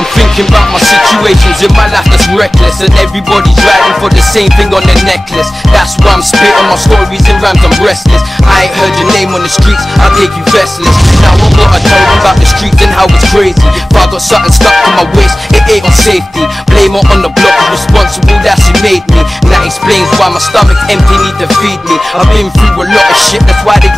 I'm thinking about my situations in my life that's reckless And everybody's riding for the same thing on their necklace. That's why I'm spitting my stories in rhymes, I'm restless. I ain't heard your name on the streets, I gave you vestless Now I gotta tell them about the streets and how it's crazy. If I got something stuck to my waist, it ain't on safety. Blame it on the block, responsible, that's who made me. And that explains why my stomach's empty, need to feed me. I've been through a lot of shit, that's why they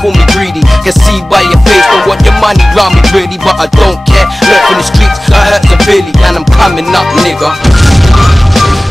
call me greedy. Can see by your face, don't want your money round me really But I don't care, left in the streets, I hurt severely And I'm coming up, nigga.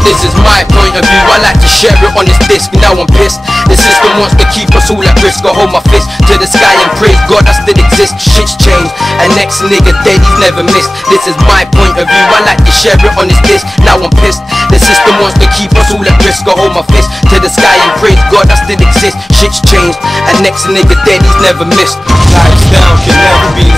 This is my point of view, I like to share it on this disc, now I'm pissed. The system wants to keep us all at risk, I hold my fist to the sky and praise God I still exist, shit's changed And next nigga dead, he's never missed. This is my point of view, I like to share it on this disc, now I'm pissed. The system wants to keep us all at risk, I hold my fist to the sky and praise God I still exist, shit's changed And next nigga dead, he's never missed. Lifestyle can never be the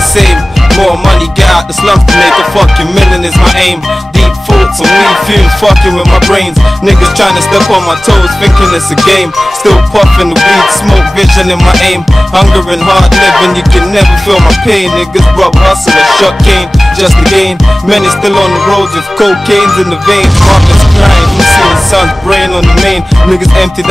same. More money, got the slums to make a fucking million is my aim. Deep thoughts and weed fumes fucking with my brains. Niggas trying to step on my toes, thinking it's a game. Still puffing the weed, smoke vision in my aim. Hunger and hard living, you can never feel my pain. Niggas rub hustle and shut cane just to gain. Many still on the roads with cocaine's in the veins. Mothers crying, see his son's brain on the main. Niggas emptied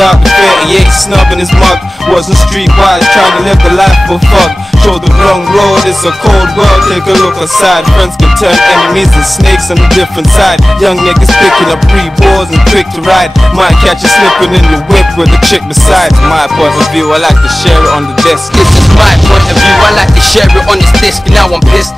out the fair, he ain't snubbing his mug. Wasn't streetwise, trying to live the life of fuck. Show the wrong road, it's a cold world take a look aside. Friends can turn enemies and snakes on a different side. Young niggas picking up balls and quick to ride. Might catch you slipping in the whip with a chick beside. My point of view, I like to share it on the desk. This is my point of view, I like to share it on this disc. Now I'm pissed.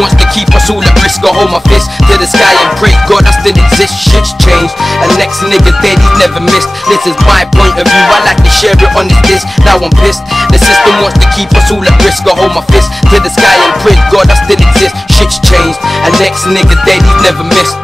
Wants to keep us all at risk. I hold my fist to the sky and pray God I still exist. Shit's changed. And next nigga dead, he's never missed. This is my point of view, I like to share it on this disc. Now I'm pissed. The system wants to keep us all at risk. I hold my fist to the sky and pray God I still exist. Shit's changed. And next nigga dead, he's never missed.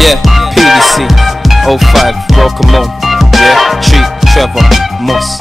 Yeah, PDC 05, welcome home. Yeah, Treat Trevor Moss.